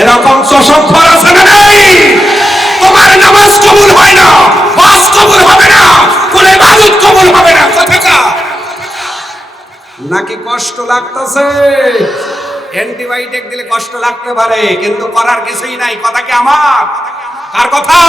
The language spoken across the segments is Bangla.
এরকম চশম না নাই? তোমার নামাজ কবুল হয় না, বাস কবুল হবে না কোন ইবাদত কবুল হবে না, কথা নাকি কষ্ট লাগতেছে? অ্যান্টিবায়োটিক দিলে কষ্ট লাগতে পারে, কিন্তু করার কিছুই নাই, কথা কি আমার? কার কথা?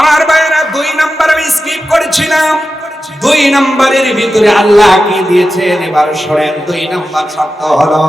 আমার ভাইয়েরা, দুই নাম্বার আমি স্কিপ করেছিলাম। দুই নাম্বারের ভিতরে আল্লাহ কি দিয়েছেন? এবার শোনেন, দুই নাম্বার শর্ত হলো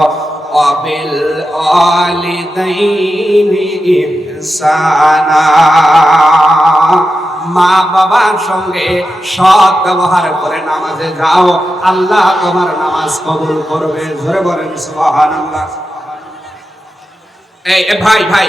অলিদাইনি ইহসানা। মা বাবার সঙ্গে সৎ ব্যবহার করে নামাজে যাও। আল্লাহ তোমার নামাজ কবুল করবে। ধরে বলেন এই ভাই ভাই,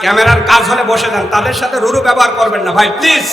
ক্যামেরার কাজ হলে বসে যান। তাদের সাথে রুরু ব্যবহার করবেন না। ভাই প্লিজ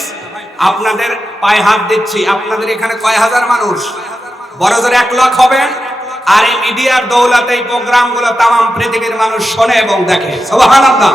আপনাদের পায়ে হাত দিচ্ছি। আপনাদের এখানে কয় হাজার মানুষ? বড় জোর এক লাখ হবেন। আর এই মিডিয়ার দৌলতে, এই প্রোগ্রামগুলো তাম পৃথিবীর মানুষ শোনে এবং দেখে। সুবহানাল্লাহ।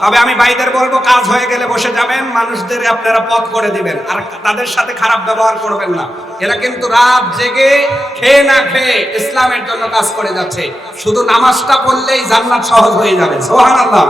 তবে আমি ভাইদের বলব, কাজ হয়ে গেলে বসে যাবেন, মানুষদের আপনারা পথ করে দিবেন। আর তাদের সাথে খারাপ ব্যবহার করবেন না। এরা কিন্তু রাত জেগে খেয়ে না খেয়ে ইসলামের জন্য কাজ করে যাচ্ছে। শুধু নামাজটা পড়লেই জান্নাত সহজ হয়ে যাবে। সুবহানাল্লাহ।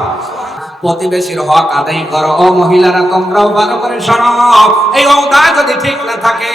প্রতিবেশীর হক আদায় করো। ও মহিলারা, তোমরাও ভালো করে শোনো। এই ওদা যদি ঠিক না থাকে,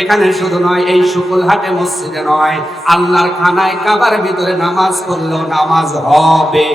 এখানে শুধু নয়, এই শুকুল হাটে মসজিদে নয়, আল্লাহর খানায় কাবার ভিতরে নামাজ পড়লেও নামাজ হবে।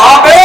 হবে?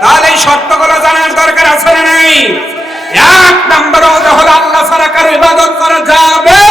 তাহলে এই শর্তগুলো জানার দরকার আছে না নাই? এক নম্বর ওটা হলো আল্লাহ ছাড়া কারও ইবাদত করা যাবে।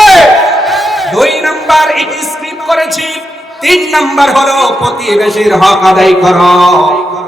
দুই নাম্বার, এটি স্ক্রিপ্ট করেছি। তিন নাম্বার হলো প্রতিবেশীর হক আদায় করো।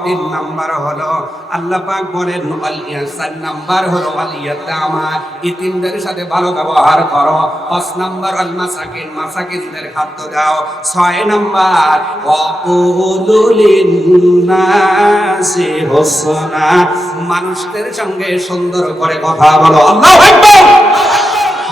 তিন নাম্বার হলো, আল্লাহ পাক বলেন ওয়ালিয়া চার নাম্বার হলো ওয়ালিয়াতে আমার ইতিমদের সাথে ভালো ব্যবহার করো। পাঁচ নাম্বার, আল মাসাকিন। মাসাকিনদের খাদ্য দাও। ছয় নাম্বার ওয়াকুলুলিন্নাসি হুসনা। মানুষদের সঙ্গে সুন্দর করে কথা বলো। আল্লাহু আকবার!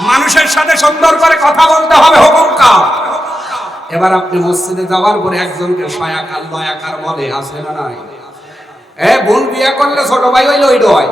মানুষের সাথে সুন্দর করে কথা বলতে হবে হুকুমকা এবার আপনি মসজিদে যাওয়ার পরে একজনকে সয়াকার, লয়াকার বলে, আছে না নাই? এ, বোন বিয়ে করলে ছোট ভাই হইলে ওইটা হয়।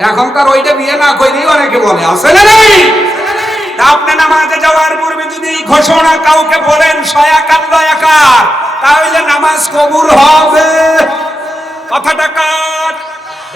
এখন তার ওইটা বিয়ে না কইলেই অনেকে বলে, আছে না নাই? তা আপনি নামাজে যাওয়ার পূর্বে যদি ঘোষণা কাউকে বলেন, সয়াকার, লয়াকার, তাহলে নামাজ কবুল হবে। কথাটা কাট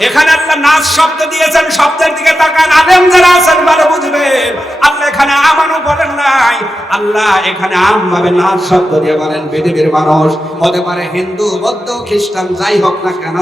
এখানে আল্লাহ নাচ শব্দ দিয়েছেন, শব্দের দিকে তাকান। আলেম যারা আছেন ভালো বুঝবেন। আল্লাহ এখানে আমানও বলেন নাই। আল্লাহ এখানে আম ভাবে নাচ শব্দ দিয়ে বলেন পৃথিবীর মানুষ, হতে পারে হিন্দু, বৌদ্ধ, খ্রিস্টান, যাই হোক না কেন,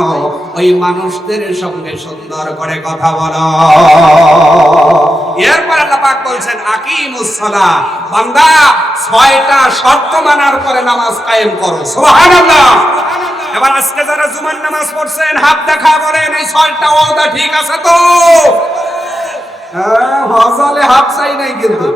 ওই মানুষদের সঙ্গে সুন্দর করে কথা বলো। এরপর আল্লাহ পাক বলছেন, আকিমুস সালাহ। বান্দা, ছয়টা শর্ত মানার পরে নামাজ কায়েম করো। সুবহানাল্লাহ। এবার আজকে যারা জুমার নামাজ পড়ছেন হাত দেখা বলেন এই ছয়টা ওদা ঠিক আছে তো? হ্যাঁ, হজলে হাত চাই নাই কিন্তু।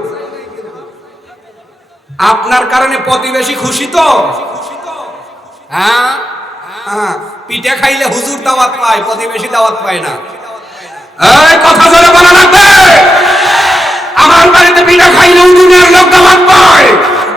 আপনার কারণে প্রতিবেশী খুশি তো? হ্যাঁ? হ্যাঁ। পিঠে খাইলে হুজুর দাওয়াত পায় প্রতিবেশী দাওয়াত পায় না। এই কথা জোরে বলা লাগবে? আমার বাড়িতে পিঠা খাইলে উদুনের লোক দাওয়াত পায়।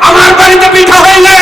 আমার বাড়িতে পিঠা হইলে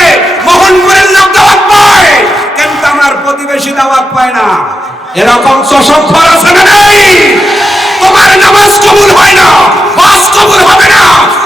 মোহনপুরের লোক দাওয়াত পায়। কিন্তু আমার প্রতিবেশী দাওয়াত পায় না। এরকম খরচ আছে না নাই? তোমার নামাজ কবুল হয় না বাস কবুল হবে না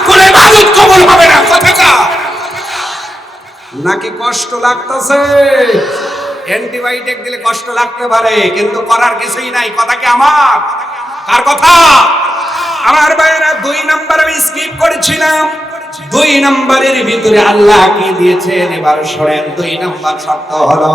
কোন ইবাদত কবুল হবে না কথা নাকি কষ্ট লাগতেছে? অ্যান্টিবায়োটিক দিলে কষ্ট লাগতে পারে কিন্তু করার কিছুই নাই কথা কি আমার? কার কথা? আমার ভাইয়েরা দুই নাম্বার আমি স্কিপ করেছিলাম। দুই নাম্বারের ভিতরে আল্লাহ কি দিয়েছেন? এবার শোনেন, দুই নম্বর শর্ত হলো,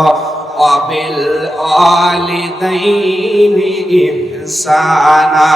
অবিল অলিদাইনি ইহসানা।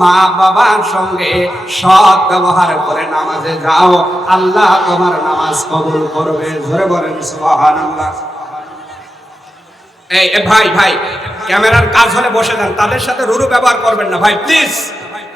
মা বাবার সঙ্গে সৎ ব্যবহার করে নামাজে যাও, আল্লাহ তোমার নামাজ কবুল করবে। ধরে বলেন, সুবহানাল্লাহ। এই ভাই ভাই, ক্যামেরার কাজ হলে বসে যান, তাদের সাথে রুরু ব্যবহার করবেন না, ভাই প্লিজ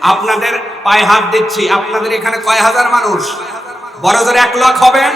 আপনাদের পায়ে হাত দিচ্ছি। আপনাদের এখানে কয় হাজার মানুষ? বড় জোর এক লাখ হবেন।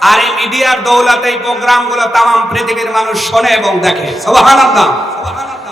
আর এই মিডিয়ার দৌলতে এই প্রোগ্রামগুলো তাম পৃথিবীর মানুষ শোনে এবং দেখে।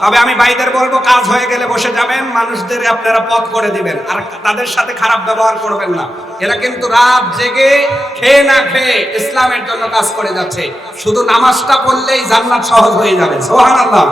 তবে আমি ভাইদের বলব, কাজ হয়ে গেলে বসে যাবেন। মানুষদের আপনারা পথ করে দিবেন। আর তাদের সাথে খারাপ ব্যবহার করবেন না। এরা কিন্তু রাত জেগে খেয়ে না খেয়ে ইসলামের জন্য কাজ করে যাচ্ছে। শুধু নামাজটা পড়লেই জান্নাত সহজ হয়ে যাবে। সুবহানাল্লাহ।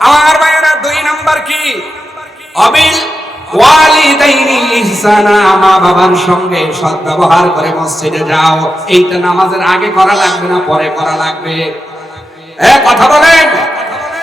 আমার ভাইয়েরা, দুই নাম্বার কি? অবিল ওয়ালিদাইনি ইহসানা মা বাবার সঙ্গে সদ্ব্যবহার করে মসজিদে যাও। এইটা নামাজের আগে করা লাগবে না, পরে করা লাগবে। এ, কথা বলেন।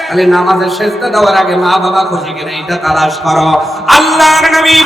তাহলে নামাজের শেষটা দেওয়ার আগে মা বাবা খুশি কিনা এটা তালাশ করো। আল্লাহর নবী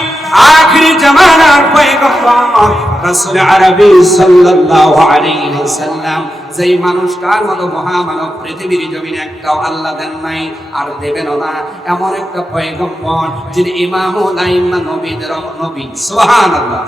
আখিরি জামানার পয়গম্বর রাসূল আরবি সাল্লাল্লাহু আলাইহি ওয়াসাল্লাম, যেই মানুষটার মতো মহামানব পৃথিবীর জমিনে একটাও আল্লাহ দেন নাই আর দেবেনও না। এমন একটা পয়গম্বর যিনি ইমামুল আইম্মা নবীদের নবী। সুবহানাল্লাহ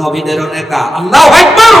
নবীদের নেতা। আল্লাহু আকবার!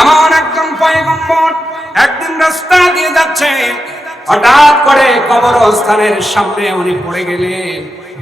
এমন একজন পয়গম্বর একদিন রাস্তা দিয়ে যাচ্ছে। হঠাৎ করে কবরস্থানের সামনে উনি পড়ে গেলেন।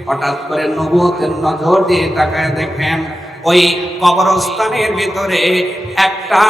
হঠাৎ করে নবুয়তের নজর দিয়ে তাকায় দেখেন, ওই কবরস্থানের ভিতরে একটা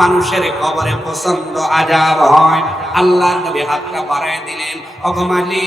মানুষের কবরে পছন্দ আজাব হয়। আল্লাহ নবী হাতটা বাড়ায় দিলেন অগমালি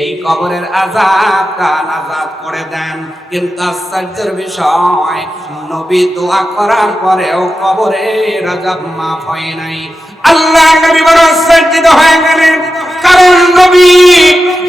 এই কবরের আজাবটা নাজাদ করে দেন। কিন্তু আশ্চর্যের বিষয়, নবী দোয়া করার পরেও কবরের আজাব মাফ হয় নাই। আল্লাহ নবী বড় আশ্চর্যিত হয়ে গেলেন। কারণ নবী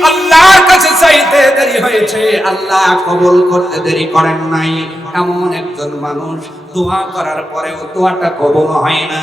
আল্লাহর কাছে চাইতে দেরি হয়েছে। আল্লাহ কবুল করতে দেরি করেন নাই। এমন একজন মানুষ দোয়া করার পরেও দোয়াটা কবুল হয় না।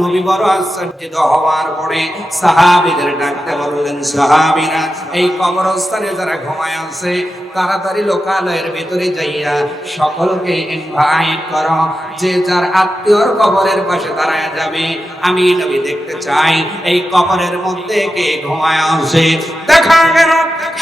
নবী বড় আশ্চর্যিত হওয়ার পরে সাহাবীদের ডাকতে বললেন, সাহাবীরা, এই কবরস্থানে যারা ঘুমায় আছে, তাড়াতাড়ি লোকালয়ের ভিতরে যাইয়া সকলকে ইনভাইট করো। যে যার আত্মীয়র কবরের পাশে দাঁড়ায় যাবে, আমি নবী দেখতে চাই, এই কবরের মধ্যে কে ঘুমায় আছে। দেখা গেল,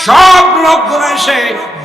সব লোকগুলো এসে,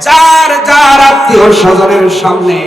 যার যার আত্মীয় স্বজনের সামনে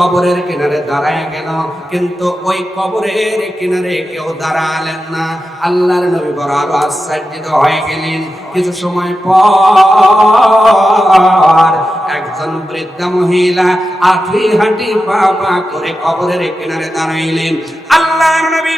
কবরের কিনারে দাঁড়ায় গেল কিন্তু ওই কবরের কিনারে কেউ দাঁড়ালেন না। আল্লাহর নবী বড় আরও আশ্চর্যিত হয়ে গেলেন। কিছু সময় পর একজন বৃদ্ধা মহিলা আঠি হাঁটি পা পা করে কবরের কিনারে দাঁড়াইলেন। আল্লাহর নবী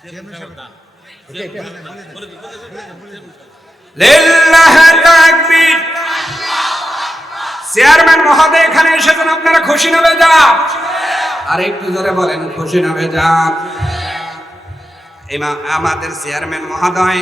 চেয়ারম্যান মহোদয় এখানে এসেছেন, আপনারা খুশি না বেজা আর একটু জোরে বলেন, খুশি না বেজা আমাদের চেয়ারম্যান মহোদয়,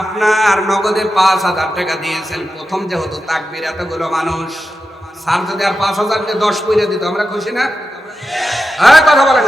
আপনার নগদে পাঁচ হাজার টাকা দিয়েছেন। প্রথম যেহেতু তাকবির, এতগুলো মানুষ। স্যার যদি আর পাঁচ হাজার দিয়ে দশ পইরে দিত, আমরা খুশি না? হ্যাঁ কথা বলেন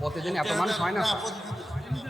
প্রতিদিন এত মানুষ হয় না।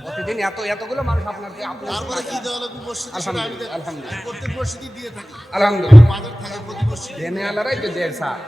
প্রতিদিন এত এতগুলো মানুষ আপনার আপনার তারপরে কি দেওয়া লাগবে মসজিদে সেটা আলহামদুলিল্লাহ। প্রত্যেক মসজিদই দিয়ে থাকি। আলহামদুলিল্লাহ। বাজার থাকে প্রতি মসজিদে দেনে আলারাই তো দেড় স্যার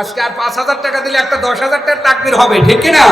আজকে আর পাঁচ হাজার টাকা দিলে একটা দশ হাজার টাকার তাকবির হবে ঠিক কি না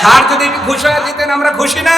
স্যার যদি একটু খুশি দিতেন আমরা খুশি না?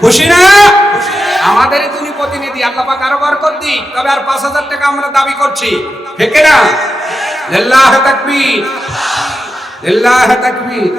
খুশি না? আমাদেরই তুমি প্রতিনিধি আল্লাহ পাক আরও বার কর দিক। তবে আর পাঁচ হাজার টাকা আমরা দাবি করছি ঠিক কি না লিল্লাহ তাকবীর। লিল্লাহ তাকবীর।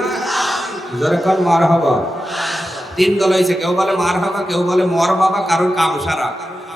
জোরে মার হবা। তিন দল হয়েছে কেউ বলে মার হবা, কেউ বলে মর বাবা কারোর কাম সারা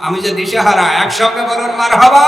আমি যে দিশে হারা একসঙ্গে বলুন মার হবা।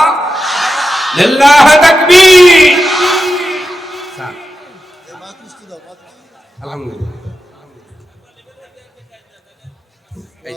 এই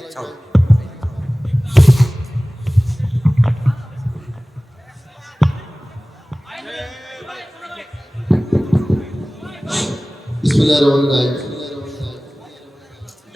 বিসমিল্লাহির রহমানির রহিম।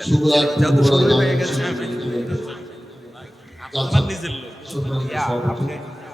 শুভরাত হয়ে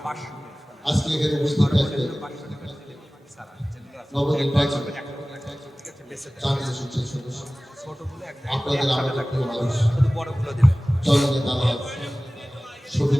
পাঁচশো আজকে এখানে উপস্থিত থাকতে নবনির্বাচিত আপনাদের আমাদের প্রিয় মানুষ।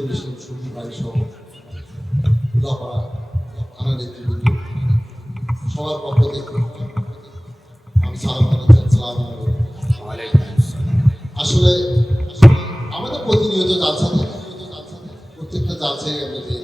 মিশন ভাই সহ থানা নেতৃবৃন্দ। সবার পক্ষ থেকে আসলে, আমাদের প্রতিনিয়ত থাকে। প্রত্যেকটা দিয়ে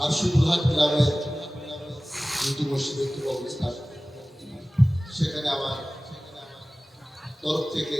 আর সুবুরহাট গ্রামের দুটি মসজিদ একটি অবস্থান সেখানে আমার তরফ থেকে,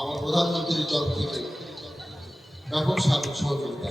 আমার প্রধানমন্ত্রীর তরফ থেকে ব্যাপক সার্বিক সহযোগিতা।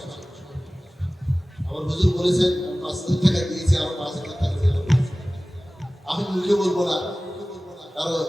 আমার হুজুর বলেছেন, পাঁচ হাজার টাকা দিয়েছি আমার পাঁচ হাজার টাকা। আমি মুখে বলব না। কারণ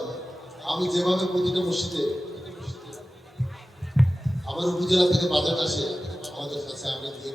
আমি যেভাবে প্রতিটা মসজিদে আমার উপজেলা থেকে বাজার আসে, আমাদের কাছে আমি দিয়ে